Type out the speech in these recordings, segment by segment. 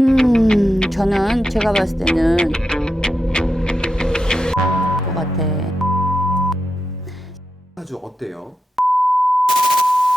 음, 저는 제가 봤을 때는 것 같아. 아주 어때요?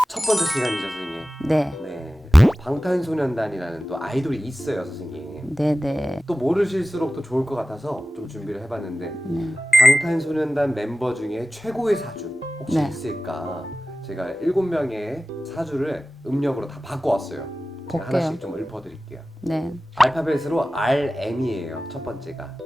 첫 번째 시간이죠, 선생님. 네, 네. 방탄소년단이라는 또 아이돌이 있어요, 선생님. 네, 네. 또 모르실수록 또 좋을 것 같아서 좀 준비를 해봤는데 네. 방탄소년단 멤버 중에 최고의 사주 혹시 네. 있을까? 제가 일곱 명의 사주를 음력으로 다 바꿔왔어요. 볼게요. 하나씩 좀 읊어드릴게요. 네. 알파벳으로 RM이에요. 첫 번째가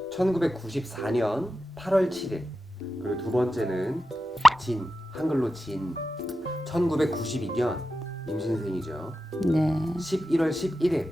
1994년 8월 7일. 그리고 두 번째는 진 한글로 진 1992년 임신생이죠. 네. 11월 11일.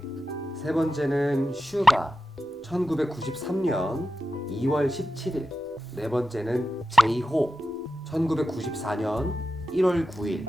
세 번째는 슈가 1993년 2월 17일. 네 번째는 제이호 1994년 1월 9일.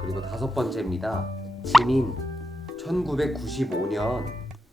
그리고 다섯 번째입니다. 지민 1995년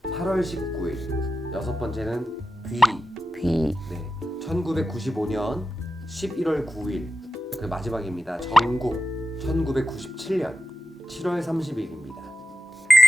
8월 19일. 여섯 번째는 귀 귀. 네. 1995년 11월 9일. 그 마지막입니다. 정국 1997년 7월 30일입니다.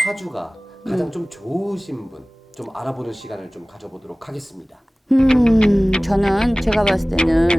사주가 가장 좀 좋으신 분 좀 알아보는 시간을 좀 가져보도록 하겠습니다. 음, 저는 제가 봤을 때는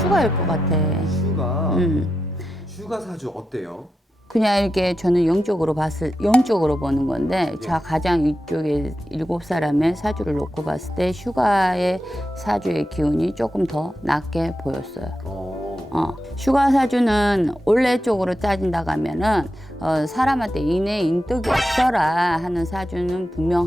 슈가일 것 같아. 슈가 음. 슈가 사주 어때요? 그냥 이렇게 저는 영적으로 봤을 영적으로 보는 건데 예. 자 가장 이쪽에 일곱 사람의 사주를 놓고 봤을 때 슈가의 사주의 기운이 조금 더 낮게 보였어요. 어. 어, 슈가 사주는 원래 쪽으로 따진다고 하면은 어, 사람한테 인해 인덕이 없어라 하는 사주는 분명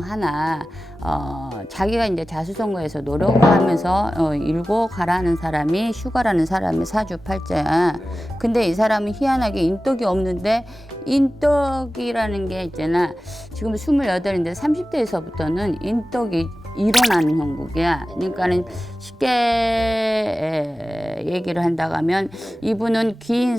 하나 어, 자기가 이제 자수성가에서 노력을 하면서 어, 일고 가라는 사람이 슈가라는 사람의 사주 팔자야. 네. 근데 이 사람은 희한하게 인덕이 없는데 인덕이라는 게 있잖아. 지금 28인데 30대에서부터는 인덕이 일어나는 형국이야. 그러니까는 쉽게 에, 얘기를 한다고 하면 이분은 귀인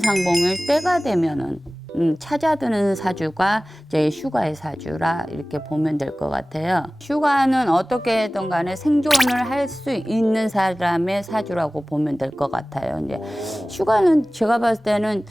상봉을 때가 되면은 음, 찾아드는 사주가 이제 슈가의 사주라 이렇게 보면 될 것 같아요. 슈가는 어떻게든 간에 생존을 할 수 있는 사람의 사주라고 보면 될 것 같아요. 이제 어. 슈가는 제가 봤을 때는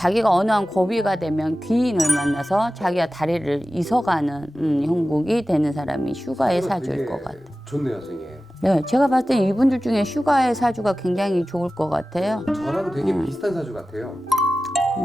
자기가 어느 한 고비가 되면 귀인을 만나서 자기가 다리를 이서가는 음, 형국이 되는 사람이 슈가의 사주일 것 같아요. 좋네요, 선생님. 네, 제가 봤을 때 이분들 중에 슈가의 사주가 굉장히 좋을 것 같아요. 저랑 되게 음. 비슷한 사주 같아요.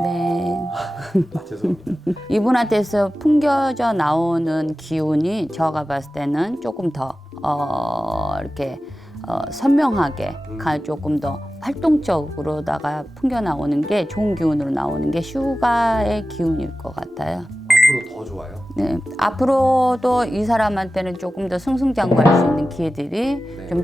네. 아, 죄송합니다. 이분한테서 풍겨져 나오는 기운이 제가 봤을 때는 조금 더, 어, 이렇게, 어, 선명하게, 가, 조금 더 활동적으로다가 풍겨 나오는 게 좋은 기운으로 나오는 게 슈가의 기운일 것 같아요. 앞으로 더 좋아요. 네, 앞으로도 이 사람한테는 조금 더 승승장구할 수 있는 기회들이 네. 좀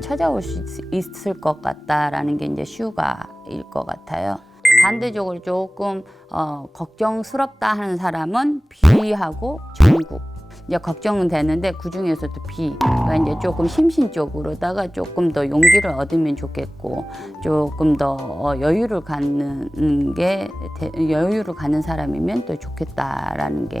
찾아올 수 있- 있을 것 같다라는 게 이제 슈가일 것 같아요. 반대적으로 조금 어, 걱정스럽다 하는 사람은 비하고 정국. 이제 걱정은 되는데 그 중에서도 비. 그러니까 이제 조금 심신 쪽으로다가 조금 더 용기를 얻으면 좋겠고 조금 더 어, 여유를 갖는 게 대- 여유를 갖는 사람이면 또 좋겠다라는 게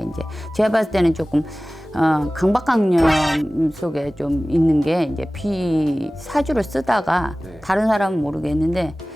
이제 제가 봤을 때는 조금 어, 강박강념 속에 좀 있는 게 이제 비 사주를 쓰다가 네. 다른 사람은 모르겠는데 어,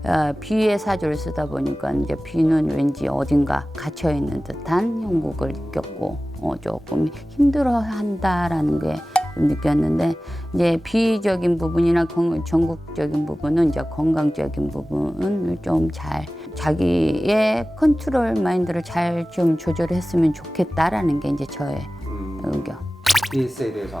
비의 사주를 쓰다 보니까 이제 비는 왠지 어딘가 갇혀 있는 듯한 형국을 느꼈고 어, 조금 힘들어한다라는 게좀 느꼈는데 이제 비적인 부분이나 건- 전국적인 부분은 이제 건강적인 부분을 좀잘 자기의 컨트롤 마인드를 잘 좀 조절했으면 좋겠다라는 게 이제 저의 음, 의견. BS에 대해서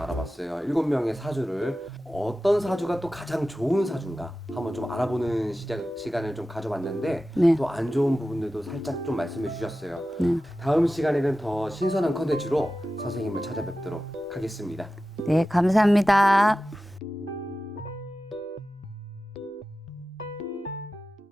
알아봤어요. 일곱 명의 사주를 어떤 사주가 또 가장 좋은 사주인가 한번 좀 알아보는 시작, 시간을 좀 가져봤는데 네. 또 안 좋은 부분들도 살짝 좀 말씀해 주셨어요. 네. 다음 시간에는 더 신선한 컨텐츠로 선생님을 찾아뵙도록 하겠습니다. 네, 감사합니다.